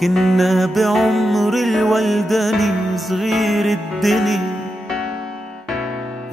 كنا بعمر الولداني صغير الدنيا.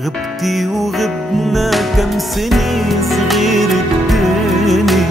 غبتي وغبنا كم سنة صغير الدنيا.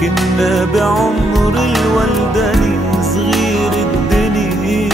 كنا بعمر الولداني صغير الدنيا.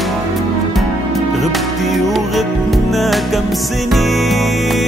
غبتي وغبنا كم سنين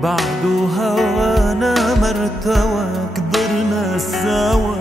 وبعده هوانا مرتوى كبرنا سوا.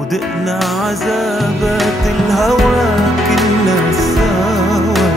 ودقنا عذابات الهوى كنا سوا.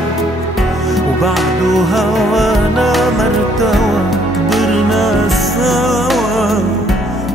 وبعده هوانا مرتوى كبرنا سوا.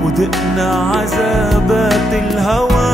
ودقنا عذابات الهوى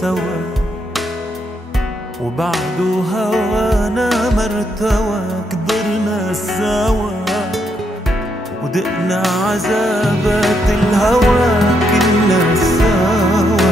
سوا. وبعده هوانا مرتوى كبرنا سوا. ودقنا عذابات الهوى كنا سوا.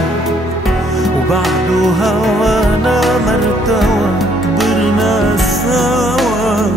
وبعده هوانا مرتوى كبرنا سوا.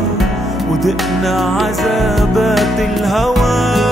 ودقنا عذابات الهوى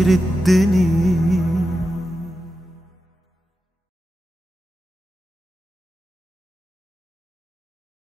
صغير الدنيا